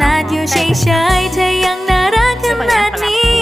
นาดอยู่เฉยๆเธอยังน่ารักขนาดนี้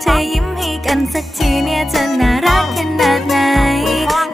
เธอยิ้มให้กันสักทีเนี่ยจะน่ารักขนาดไหน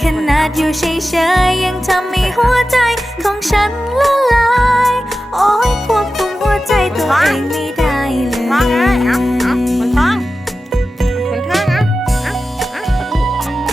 ขนาดอยู่เฉยๆยังทำให้หัวใจของฉันละลายโอ้ยควบคุมหัวใจตัวเองไม่ได้เลยเอ้ยเอาเอาคนท้องคนท้องเอาเอาเอา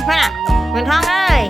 เพื่อนอะคนท้องเอ้ย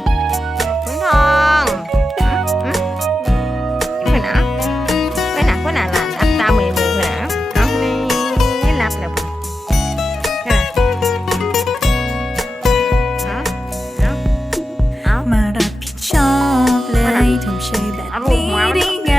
นี้หัวได้ไง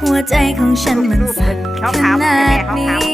หัวใจของฉันมันสั่นขนาดนี้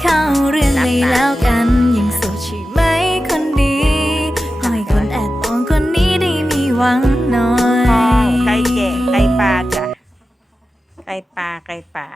เข้าเรื่องเลยแล้วกันยังโสดใช่ไหมคนดีปล่อยคนแอบมองคนนี้ได้มีหวังหน่อยไก่แก่ไก่ปลาจ้ะไก่ปลาไก่ปลา